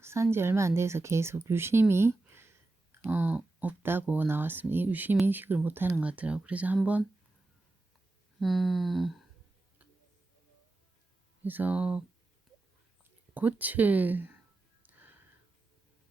산지 얼마 안 돼서 계속 유심히 어, 없다고 나왔습니다. 이 유심 인식을 못하는 것 같더라고요. 그래서 한번 음, 그래서 고칠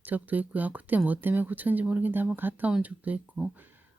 적도 있고요. 그때 뭐 때문에 고쳤는지 모르겠는데 한번 갔다 온 적도 있고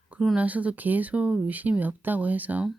그러고 나서도 계속 유심이 없다고 해서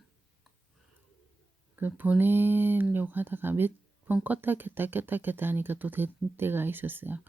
그 보내려고 하다가 몇 번 껐다 켰다 꼈다 켰다 하니까 또 될 때가 있었어요.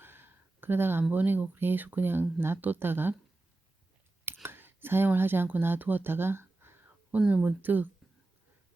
그러다가 안 보내고 계속 그냥 놔뒀다가 사용을 하지 않고 놔두었다가 오늘 문득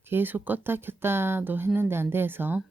계속 껐다 켰다도 했는데 안 돼서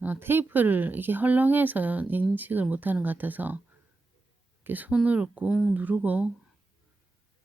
어, 테이프를 이게 헐렁해서 인식을 못하는 것 같아서 이렇게 손으로 꾹 누르고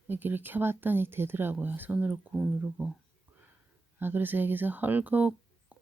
여기를 켜봤더니 되더라고요. 손으로 꾹 누르고 아 그래서 여기서 헐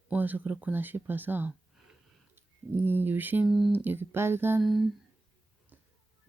거워서 그렇구나 싶어서 이 유심 여기 빨간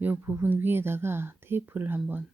요 부분 위에다가 테이프를 한번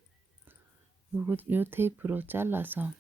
요 테이프로 잘라서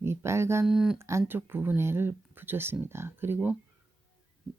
이 빨간 안쪽 부분에를 붙였습니다. 그리고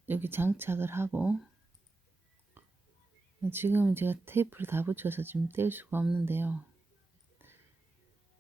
여기 장착을 하고 지금 제가 테이프를 다 붙여서 지금 뗄 수가 없는데요.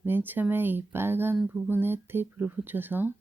맨 처음에 이 빨간 부분에 테이프를 붙여서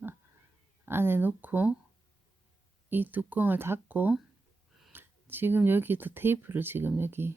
안에 놓고 이 뚜껑을 닫고 지금 여기 또 테이프를 지금 여기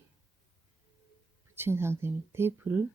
붙인 상태입니다. 테이프를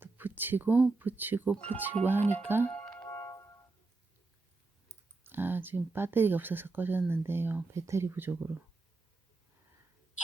또 붙이고 붙이고 붙이고 하니까 아 지금 배터리가 없어서 꺼졌는데요. 배터리 부족으로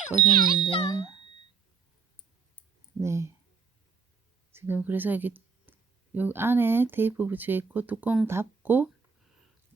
꺼졌는데 네 지금 그래서 여기 요 안에 테이프 붙여 있고 뚜껑 닫고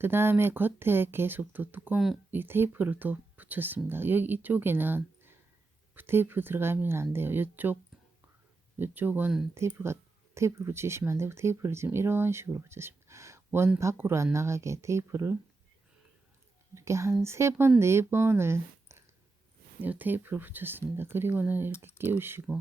그 다음에 겉에 계속 또 뚜껑 이 테이프를 또 붙였습니다. 여기 이쪽에는 테이프 들어가면 안 돼요. 이쪽 이쪽은 테이프가 테이프 붙이시면 안 되고 테이프를 지금 이런 식으로 붙였습니다. 원 밖으로 안 나가게 테이프를 이렇게 한 세 번, 네 번을 이 테이프를 붙였습니다. 그리고는 이렇게 끼우시고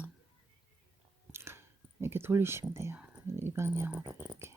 이렇게 돌리시면 돼요. 이 방향으로 이렇게.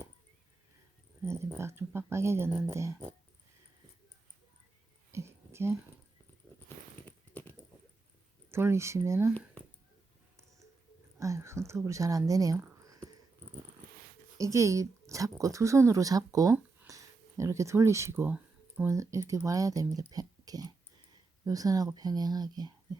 좀 빡빡해졌는데 이렇게 돌리시면은 아유 손톱으로 잘 안되네요. 이게 잡고 두 손으로 잡고 이렇게 돌리시고 이렇게 와야 됩니다. 이렇게 요선하고 평행하게. 네.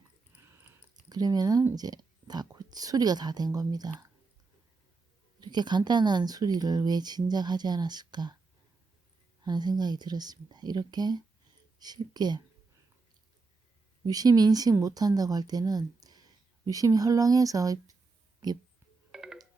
그러면은 이제 다 수리가 다 된 겁니다 이렇게 간단한 수리를 왜 진작 하지 않았을까 하는 생각이 들었습니다 이렇게 쉽게 유심히 인식 못한다고 할 때는 유심히 헐렁해서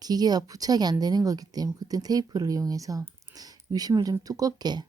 기계가 부착이 안 되는 거기 때문에 그때 테이프를 이용해서 유심을 좀 두껍게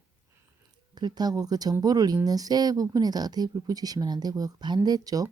그렇다고 그 정보를 읽는 쇠 부분에다가 테이프를 붙이시면 안 되고요. 그 반대쪽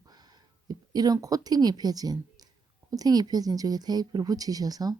이런 코팅이 입혀진 코팅이 입혀진 쪽에 테이프를 붙이셔서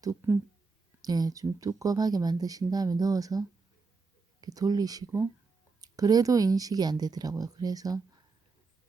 뚜, 예, 좀 두껍하게 만드신 다음에 넣어서 이렇게 돌리시고 그래도 인식이 안 되더라고요. 그래서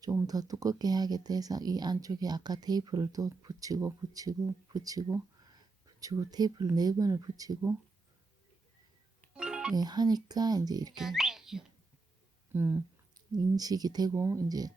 조금 더 두껍게 해야겠다 해서 이 안쪽에 아까 테이프를 또 붙이고 붙이고 붙이고 붙이고 테이프를 네 번을 붙이고 예, 하니까 이제 이렇게 음, 인식이 되고 이제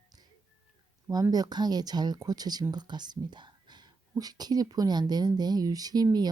완벽하게 잘 고쳐진 것 같습니다. 혹시 키즈폰이 안 되는데 유심히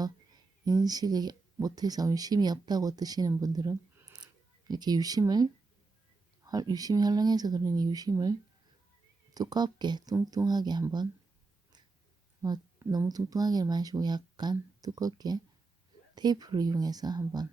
인식이 못해서 유심이 없다고 뜨시는 분들은 이렇게 유심을 유심히 헐렁해서 그러니 유심을 두껍게 뚱뚱하게 한번 어, 너무 뚱뚱하게 마시고 약간 두껍게 테이프를 이용해서 한번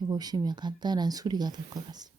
해보시면 간단한 수리가 될 것 같습니다.